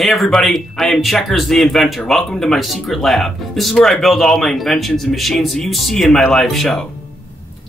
Hey everybody, I am Checkers the Inventor. Welcome to my secret lab. This is where I build all my inventions and machines that you see in my live show.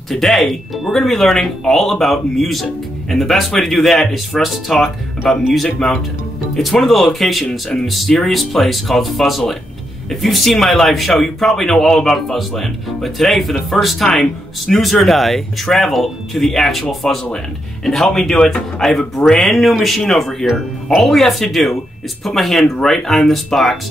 Today, we're going to be learning all about music, and the best way to do that is for us to talk about Music Mountain. It's one of the locations in the mysterious place called Fuzzleland. If you've seen my live show, you probably know all about Fuzzleland. But today, for the first time, Snoozer and I travel to the actual Fuzzleland. And to help me do it, I have a brand new machine over here. All we have to do is put my hand right on this box,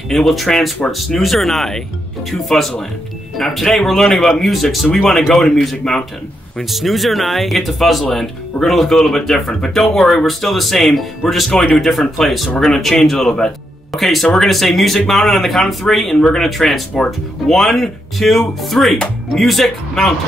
and it will transport Snoozer and I to Fuzzleland. Now today we're learning about music, so we want to go to Music Mountain. When Snoozer and I get to Fuzzleland, we're going to look a little bit different. But don't worry, we're still the same. We're just going to a different place, so we're going to change a little bit. Okay, so we're gonna say Music Mountain on the count of three, and we're gonna transport. One, two, three. Music Mountain.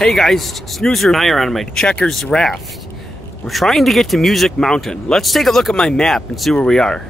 Hey guys, Snoozer and I are on my Checkers raft. We're trying to get to Music Mountain. Let's take a look at my map and see where we are.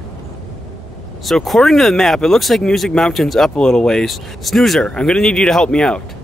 So according to the map, it looks like Music Mountain's up a little ways. Snoozer, I'm gonna need you to help me out.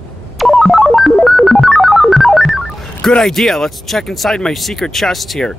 Good idea. Let's check inside my secret chest here.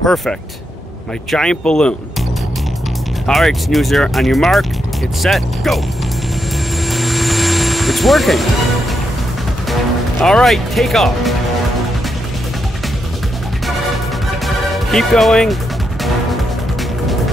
Perfect. My giant balloon. All right, Snoozer, on your mark, get set, go. It's working. All right, take off. Keep going.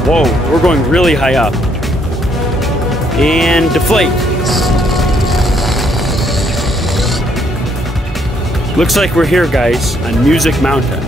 Whoa, we're going really high up. And deflate. Looks like we're here, guys, on Music Mountain.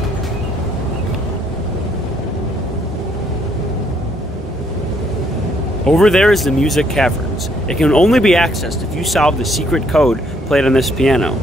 Over there is the Music Caverns. It can only be accessed if you solve the secret code played on this piano.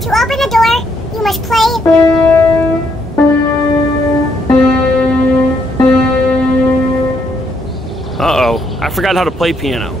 To open the door, you must play. Uh-oh, I forgot how to play piano.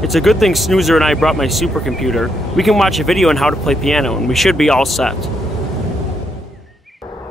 It's a good thing Snoozer and I brought my supercomputer. We can watch a video on how to play piano, and we should be all set.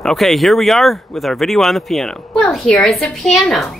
Okay, here we are with our video on the piano. Well, here is a piano.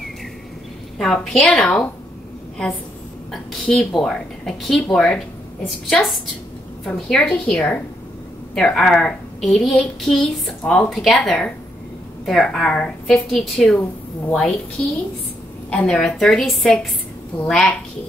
Now, a piano has a keyboard. A keyboard is just from here to here. There are 88 keys all together. There are 52 white keys, and there are 36 black keys.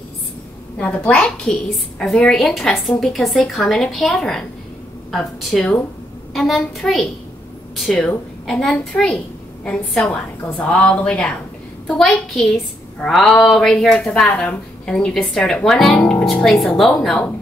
Now the black keys are very interesting because they come in a pattern of two and then three, two and then three, and so on. It goes all the way down. The white keys are all right here at the bottom, and then you can start at one end, which plays a low note,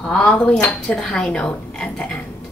all the way up to the high note at the end.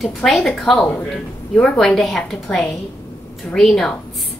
To play the code, okay. you're going to have to play three notes.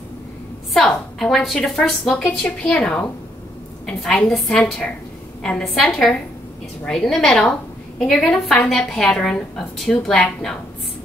So, I want you to first look at your piano and find the center. And the center is right in the middle, and you're going to find that pattern of two black notes.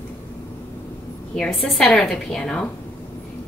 Here's the center of the piano,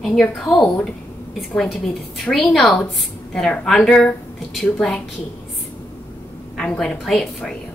and your code is going to be the three notes that are under the two black keys. I'm going to play it for you.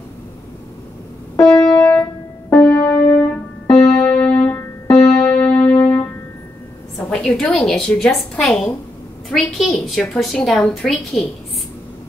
So what you're doing is you're just playing three keys. You're pushing down three keys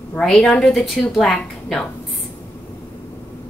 right under the two black notes.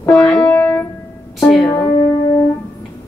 One, two,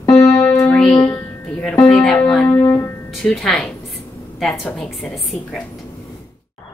three. But you're going to play that one two times. That's what makes it a secret.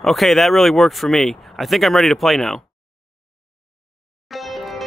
Okay, that really worked for me. I think I'm ready to play now.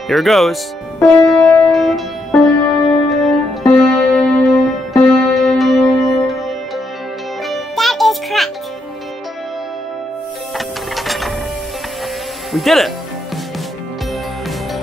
Here goes. We did it!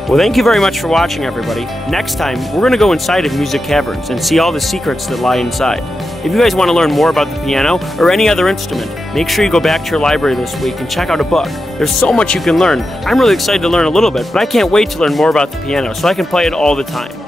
Well, thank you very much for watching, everybody. Next time, we're going to go inside of Music Caverns and see all the secrets that lie inside. If you guys want to learn more about the piano or any other instrument, make sure you go back to your library this week and check out a book. There's so much you can learn. I'm really excited to learn a little bit, but I can't wait to learn more about the piano so I can play it all the time.